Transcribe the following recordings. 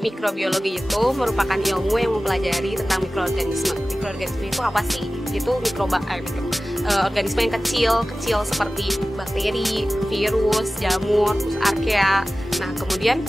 mikrobiologi itu merupakan ilmu yang mempelajari tentang mikroorganisme. Mikroorganisme itu apa sih? Itu mikroba eh, mikro, uh, organisme yang kecil, kecil seperti bakteri, virus, jamur, terus arkea. Nah, kemudian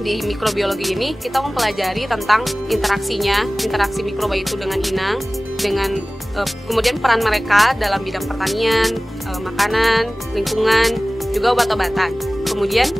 di mikrobiologi ini kita mempelajari tentang interaksinya, interaksi mikroba itu dengan inang, dengan uh, kemudian peran mereka dalam bidang pertanian, uh, makanan, lingkungan, juga obat-obatan. Kemudian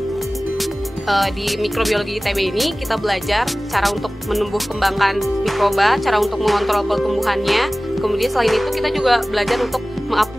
uh, di mikrobiologi ITB ini kita belajar cara untuk menumbuh kembangkan mikroba, cara untuk mengontrol pertumbuhannya. Kemudian selain itu kita juga belajar untuk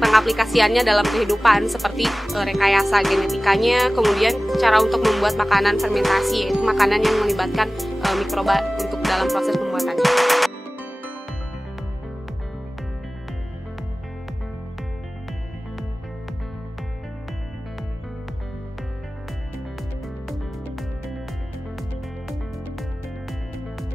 pengaplikasiannya dalam kehidupan seperti uh, rekayasa genetikanya, kemudian cara untuk membuat makanan fermentasi yaitu makanan yang melibatkan uh, mikroba untuk dalam proses pembuatannya.